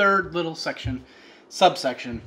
third little section, subsection,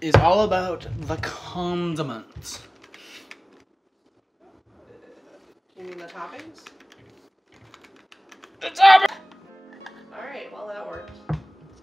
is all about the condiments. You mean the toppings? The top- Alright, well that worked.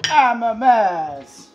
I'm a mess.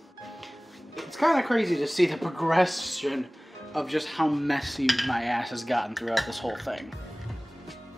It's kind of crazy to see the progression of just how messy my ass has gotten throughout this whole thing.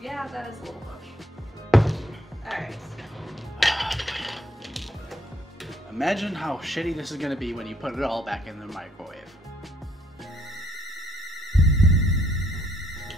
Yeah, that is a little much. Alright. Imagine how shitty this is gonna be when you put it all back in the microwave.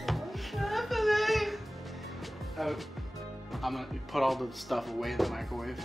What's happening? Uh, I'm gonna put all the stuff away in the microwave.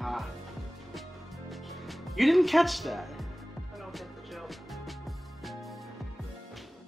Ah. You didn't catch that. I don't get the joke.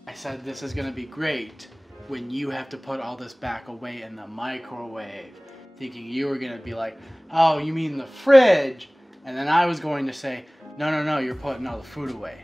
I said this is gonna be great when you have to put all this back away in the microwave. Thinking you were gonna be like, oh, you mean the fridge? And then I was going to say, no, no, no, you're putting all the food away.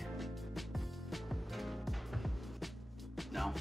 No.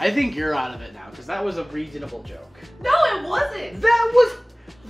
I think you're out of it now because that was a reasonable joke. No, it wasn't! That was.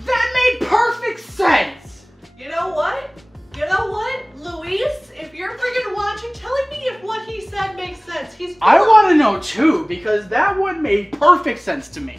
That made perfect sense! You know what? You know what? Luis, if you're freaking watching, telling me if what he said makes sense. He's I want to know too because that one made perfect sense to me.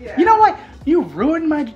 Yeah. You know what? You ruined my.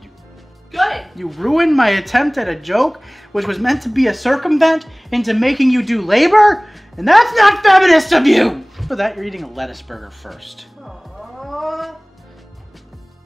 Good. You ruined my attempt at a joke, which was meant to be a circumvent, into making you do labor, and that's not feminist of you. For that, you're eating a lettuce burger first. Aww.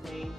Me.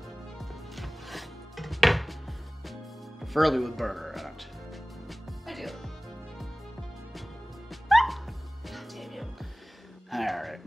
Preferably with burger on it. I do. Ah, damn you. All right.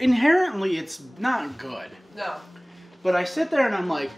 Inherently, it's not good. No. But I sit there and I'm like,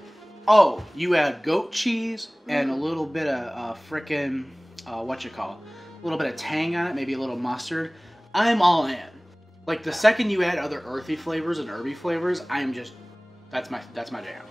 oh, you add goat cheese and a little bit of uh, frickin' uh, what you call, a little bit of tang on it, maybe a little mustard. I'm all in. Like the second you add other earthy flavors and herby flavors, I'm just that's my that's my jam.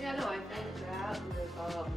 Yeah, no, I think that with, um,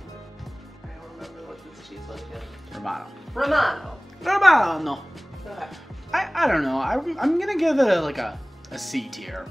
I don't remember what this cheese was again. Romano. Romano. Romano. Go ahead. I, I don't know. I, I'm gonna give it a, like a, a C tier.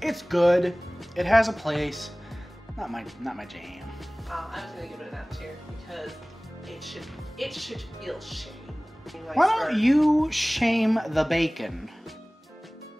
It's good. It has a place. Not my not my jam. Uh, I'm just gonna give it an F tier because it should it should feel shame. Like Why don't you shame the bacon?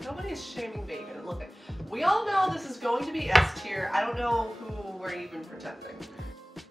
Nobody's shaming bacon. Look, we all know this is going to be S tier. I don't know who we're even pretending.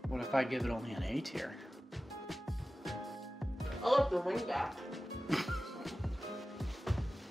What if I give it only an A tier? I'll let the ring back.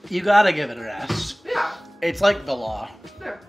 You gotta give it an S. It's like the law. there.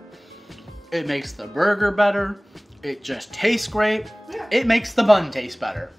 It makes the burger better. It just tastes great. Yeah. It makes the bun taste better.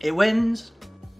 It wins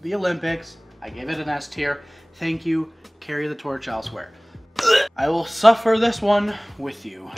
the Olympics. I give it an S tier. Thank you. Carry the torch elsewhere. I will suffer this one with you.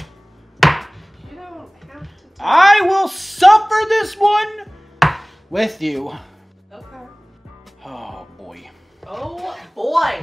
You don't have to. I will suffer this one with you. Okay. Oh boy. Oh boy.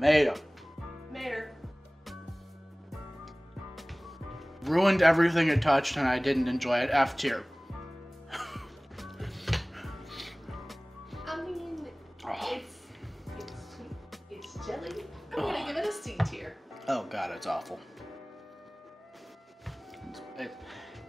Made up. Mater. Ruined everything it touched and I didn't enjoy it. F tier. I mean, Oh. it's it's it's jelly. I'm Oh. gonna give it a C tier. Oh god, it's awful. It's, it-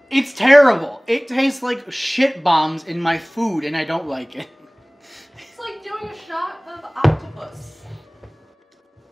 it's terrible. It tastes like shit bombs in my food and I don't like it.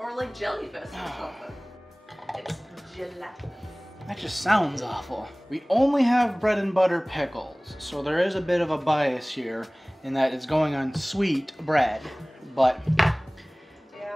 Or like jellyfish or something. It's gelatinous. That just sounds awful. We only have bread and butter pickles, so there is a bit of a bias here in that it's going on sweet bread, but Yeah,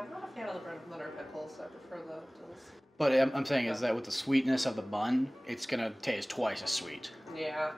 I'm not a fan of the bread and butter pickles. So I prefer the those. but I'm, I'm saying is that with the sweetness of the bun, it's gonna taste twice as sweet. Yeah.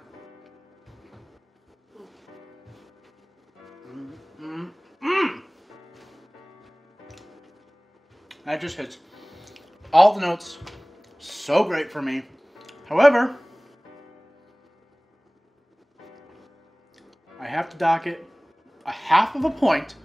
That just hits all the notes. So great for me. However, I have to dock it a half of a point.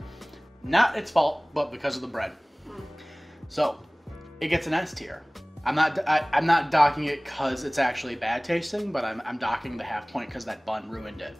Not its fault, but because of the bread. So, it gets an S tier. I'm not I, I'm not docking it because it's actually bad tasting, but I'm, I'm docking the half point because that bun ruined it.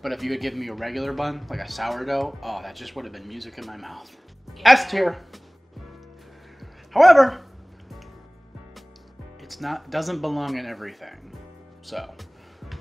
But if you had given me a regular bun, like a sourdough, oh, that just would have been music in my mouth. S tier. However, it's not doesn't belong in everything. So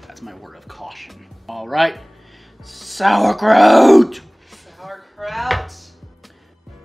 that's my word of caution. All right, sauerkraut. Sauerkraut.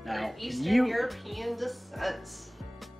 Now Eastern you European descent.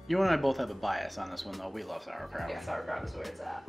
you and I both have a bias on this one though. We love sauerkraut. Yeah, sauerkraut is where it's at.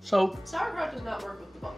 So Sauerkraut does not work with the bun.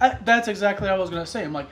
I, that's exactly what I was gonna say. I'm like,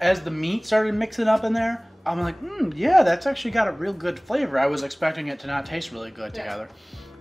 as the meat started mixing up in there, I'm like, mm, yeah, that's actually got a real good flavor. I was expecting it to not taste really good Yeah. together,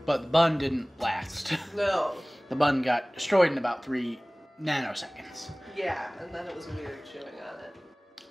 but the bun didn't last. No. the bun got destroyed in about three nanoseconds. Yeah, and then it was weird chewing on it.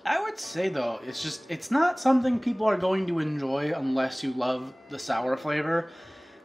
I would say though, it's just it's not something people are going to enjoy unless you love the sour flavor.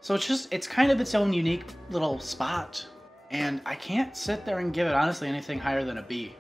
So it's just it's kind of its own unique little spot. And I can't sit there and give it honestly anything higher than a B.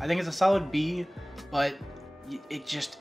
I think it's a solid B, but it just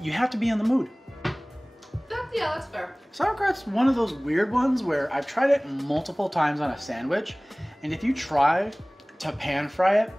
you have to be in the mood. That's yeah, that's fair. Sauerkraut's one of those weird ones where I've tried it multiple times on a sandwich, and if you try to pan fry it,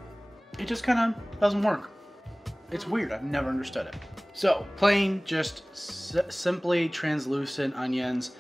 it just kind of doesn't work. It's weird. I've never understood it. So, plain, just s- simply translucent onions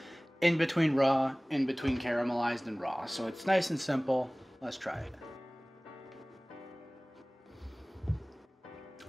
in between raw, in between caramelized and raw. So it's nice and simple. Let's try it.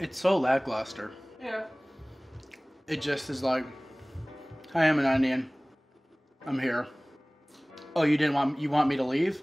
It's so lackluster. Yeah. It just is like, I am an onion. I'm here. Oh, you didn't want you want me to leave?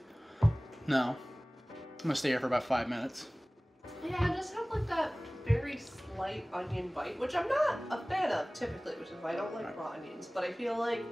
No. I'm gonna stay here for about five minutes. Yeah, I just have like that very slight onion bite, which I'm not a fan of typically, which is why I don't like Right. raw onions. But I feel like,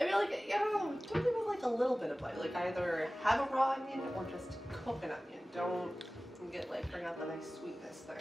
I feel like, I don't know, don't people like a little bit of bite? Like either have a raw onion or just cook an onion. Don't get like bring out the nice sweetness there.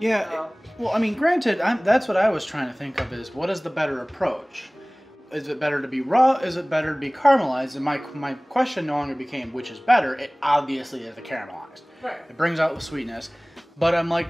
Yeah. So, Well, I mean, granted, I'm, that's what I was trying to think of is what is the better approach? Is it better to be raw? Is it better to be caramelized? And my my question no longer became which is better. It obviously is the caramelized. right. It brings out the sweetness, but I'm like,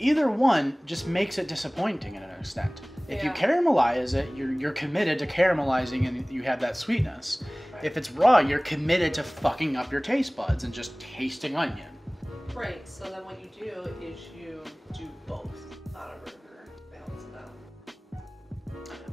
either one just makes it disappointing in an extent. If you caramelize it, you're you're committed to caramelizing and you have that sweetness. Right. If it's raw, you're committed to fucking up your taste buds and just tasting onion. Right. So then what you do is you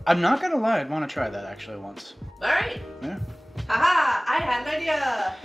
I'm not gonna lie, I'd want to try that actually once. All right. Yeah. Haha! I had an idea.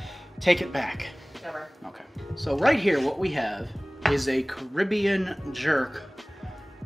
Take it back. Never. Okay. So right here, what we have is a Caribbean jerk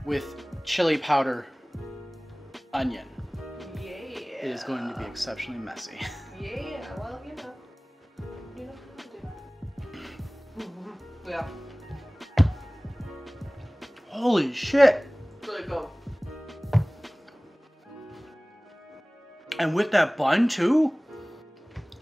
with chili powder onion. Yeah. It is going to be exceptionally messy. Yeah, well, you know. You know what to do. yeah. Holy shit! Really go. And with that bun too?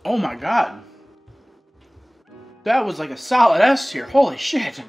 Oh my god. That was like a solid S here. Holy shit.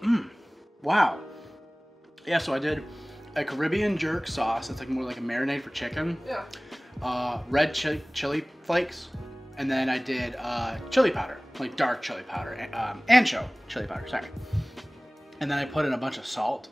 Mmm. Wow. Yeah, so I did a Caribbean jerk sauce. It's like more like a marinade for chicken. Yeah. Uh, red chili, chili flakes. And then I did uh, chili powder, like dark chili powder, um, ancho chili powder, sorry. And then I put in a bunch of salt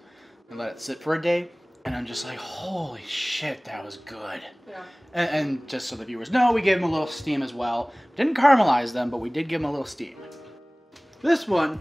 and let it sit for a day. And I'm just like, holy shit, that was good. Yeah. And, and just so the viewers know, we gave them a little steam as well. Didn't caramelize them, but we did give them a little steam. This one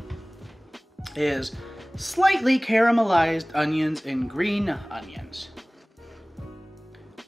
is slightly caramelized onions and green onions.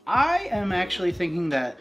I am actually thinking that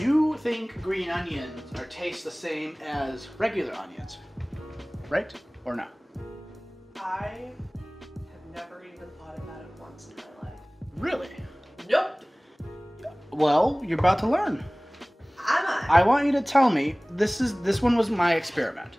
you think green onions are taste the same as regular onions, right? Or not? I once in my life. Really? Nope. Well, you're about to learn. Am I? I want you to tell me this is this one was my experiment.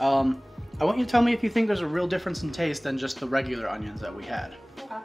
Um, I want you to tell me if you think there's a real difference in taste than just the regular onions that we had. Okay.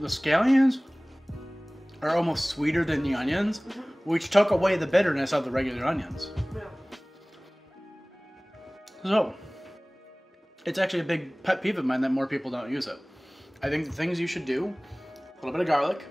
The scallions are almost sweeter than the onions, which took away the bitterness of the regular onions. Yeah. So, it's actually a big pet peeve of mine that more people don't use it. I think the things you should do, a little bit of garlic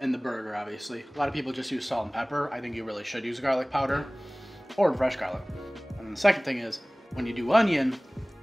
in the burger, obviously. A lot of people just use salt and pepper. I think you really should use garlic powder or fresh garlic. And the second thing is, when you do onion,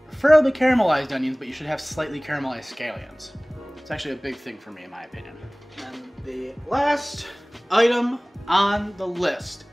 preferably caramelized onions, but you should have slightly caramelized scallions. It's actually a big thing for me, in my opinion. And the last item on the list.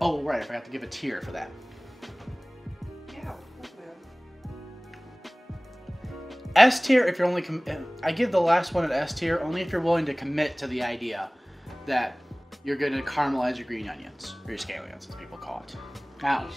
Oh, right, I forgot to give a tier for that. S tier if you're only com- I give the last one an S tier only if you're willing to commit to the idea that you're going to caramelize your green onions or your scallions as people call it. Now,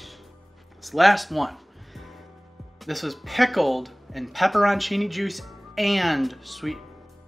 this last one. This was pickled in pepperoncini juice and sweet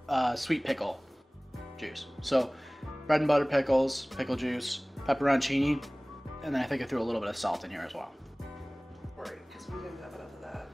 uh, sweet pickle juice. So bread and butter pickles, pickle juice, pepperoncini, and then I think I threw a little bit of salt in here as well. Right, because we didn't have enough of that.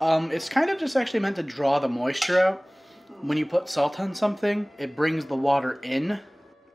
Um, it's kind of just actually meant to draw the moisture out. When you put salt on something, it brings the water in,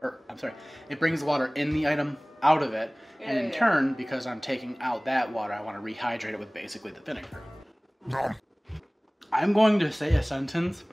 or I'm sorry, it brings the water in the item out of it, and in Yeah, yeah. turn, because I'm taking out that water, I want to rehydrate it with basically the vinegar. I'm going to say a sentence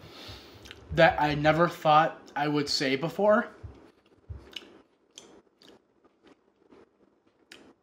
that I never thought I would say before.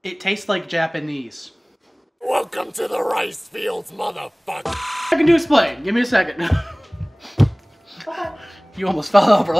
It tastes like Japanese. Welcome to the rice fields, motherfucker. I can do explain. Give me a second. You almost fell over.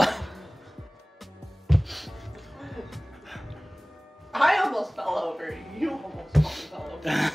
I almost fell over. You almost fell over.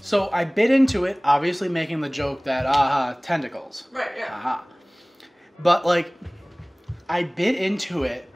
so I bit into it, obviously making the joke that aha tentacles. right, yeah. Aha. But like, I bit into it,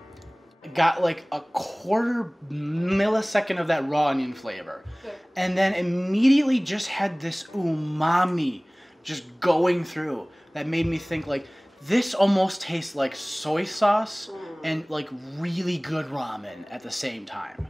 got like a quarter millisecond of that raw onion flavor, Good. and then immediately just had this umami just going through that made me think like this almost tastes like soy sauce mm. and like really good ramen at the same time.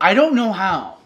I don't know how.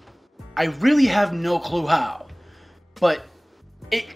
I really have no clue how. But it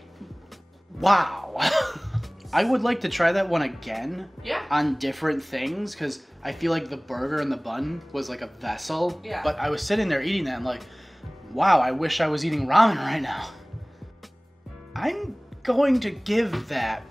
wow. I would like to try that one again Yeah. on different things because I feel like the burger and the bun was like a vessel. Yeah. But I was sitting there eating that and like, wow, I wish I was eating ramen right now. I'm going to give that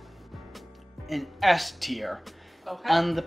an S tier. Okay. On the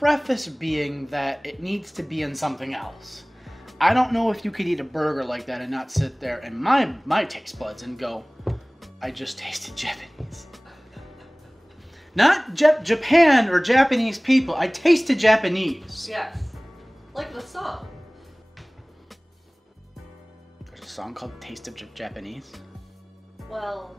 preface being that it needs to be in something else. I don't know if you could eat a burger like that and not sit there and my my taste buds and go, I just tasted Japanese. Not Jap- Japan or Japanese people. I tasted Japanese. yes. Like the song. There's a song called Taste of J- Japanese. Well,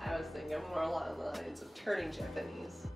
I was thinking more along the lines of turning Japanese.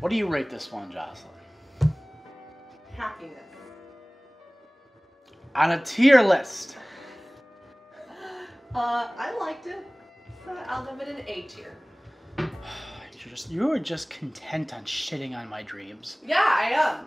What do you rate this one, Jocelyn? Happiness. On a tier list. Uh, I liked it. So I'll give it an A tier. You're just you're just content on shitting on my dreams. Yeah, I am.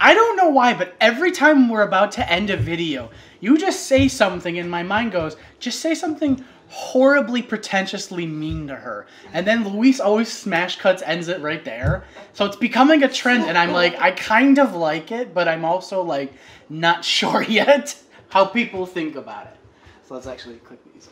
I don't know why, but every time we're about to end a video, you just say something and my mind goes, just say something horribly pretentiously mean to her. And then Luis always smash cuts ends it right there. So it's becoming a trend and I'm like, I kind of like it, but I'm also like not sure yet how people think about it. So let's actually click these.